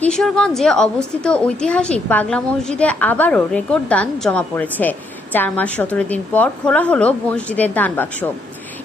কিশোরগঞ্জে অবস্থিত ঐতিহাসিক পাগলা মসজিদে আবারও রেকর্ড দান জমা পড়েছে। চার মাস সতেরো দিন পর খোলা হলো মসজিদের দান বাক্স।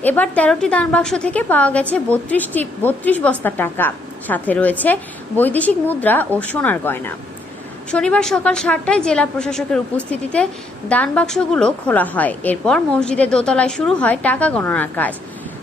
এবার তেরোটি দান বাক্স থেকে পাওয়া গেছে বত্রিশটি, বত্রিশ বস্তা টাকা। সাথে রয়েছে বৈদেশিক মুদ্রা ও সোনার গয়না। শনিবার সকাল সাতটায় জেলা প্রশাসকের উপস্থিতিতে দান বাক্সগুলো খোলা হয়। এরপর মসজিদের দোতলায় শুরু হয় টাকা গণনার কাজ।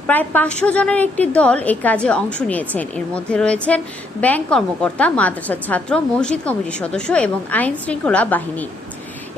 প্রায় পাঁচশো জনের একটি দল এই কাজে অংশ নিয়েছেন। এর মধ্যে রয়েছেন ব্যাংক কর্মকর্তা মাদ্রাসার ছাত্র, মসজিদ কমিটির সদস্য এবং আইন শৃঙ্খলা বাহিনী।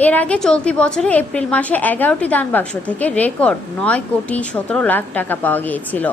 এর আগে চলতি বছরে এপ্রিল মাসে এগারোটি দান বাক্স থেকে রেকর্ড নয় কোটি সতেরো লাখ টাকা পাওয়া গিয়েছিল।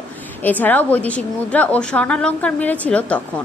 এছাড়াও বৈদেশিক মুদ্রা ও স্বর্ণালঙ্কার মিলেছিল তখন।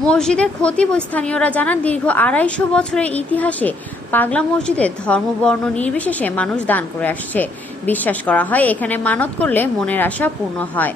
মসজিদের খতিব স্থানীয়রা জানান, দীর্ঘ আড়াইশো বছরের ইতিহাসে পাগলা মসজিদে ধর্মবর্ণ নির্বিশেষে মানুষ দান করে আসছে। বিশ্বাস করা হয়, এখানে মানত করলে মনের আশা পূর্ণ হয়।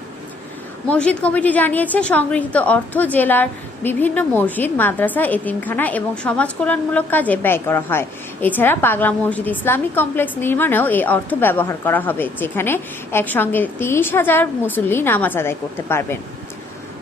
মসজিদ কমিটি জানিয়েছে, সংগৃহীত অর্থ জেলার বিভিন্ন মসজিদ, মাদ্রাসা, এতিমখানা এবং সমাজ কল্যাণমূলক কাজে ব্যয় করা হয়। এছাড়া পাগলা মসজিদ ইসলামিক কমপ্লেক্স নির্মাণেও এই অর্থ ব্যবহার করা হবে, যেখানে একসঙ্গে তিরিশ হাজার মুসল্লি নামাজ আদায় করতে পারবেন।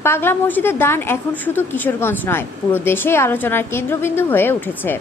পাগলা মসজিদের দান এখন শুধু কিশোরগঞ্জ নয় পুরো দেশেই আলোচনার কেন্দ্রবিন্দু হয়ে উঠেছে।